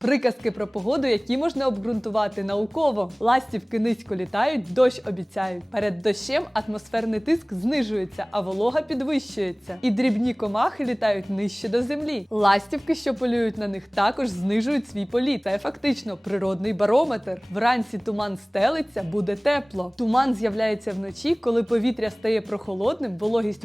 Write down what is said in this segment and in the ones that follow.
Приказки про погоду, які можна обґрунтувати науково. Ластівки низько літають, дощ обіцяють. Перед дощем атмосферний тиск знижується, а волога підвищується. І дрібні комахи літають нижче до землі. Ластівки, що полюють на них, також знижують свій політ. Це фактично природний барометр. Вранці туман стелиться, буде тепло. Туман з'являється вночі, коли повітря стає прохолодним, вологість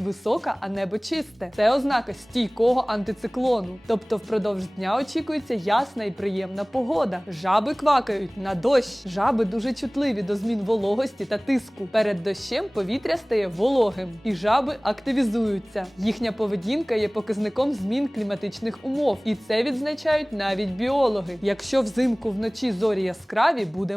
висока, а небо чисте. Це ознака стійкого антициклону. Тобто впродовж дня очікується ясна і приємна погода. Жаби квакають на дощ. Жаби дуже чутливі до змін вологості та тиску. Перед дощем повітря стає вологим, і жаби активізуються. Їхня поведінка є показником змін кліматичних умов, і це відзначають навіть біологи. Якщо взимку вночі зорі яскраві, буде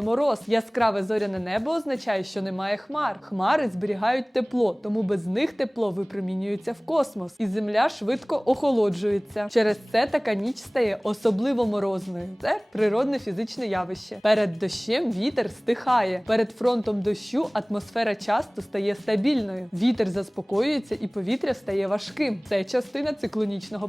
мороз. Яскраве зоряне небо означає, що немає хмар. Хмари зберігають тепло, тому без них тепло випромінюється в космос, і земля швидко охолоджується. Через це така ніч стає особливо морозною. Це природне фізичне явище. Перед дощем вітер стихає. Перед фронтом дощу атмосфера часто стає стабільною. Вітер заспокоюється і повітря стає важким. Це частина циклонічного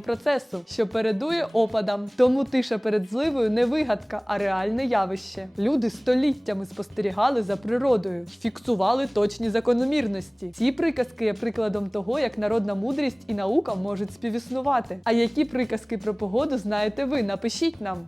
процесу, що передує опадам. Тому тиша перед зливою не вигадка, а реальне явище. Люди століттями спостерігали за природою, фіксували точні закономірності. Ці приказки є прикладом того, як народна мудрість і наука можуть співіснувати. А які приказки про погоду знаєте ви? Напишіть нам.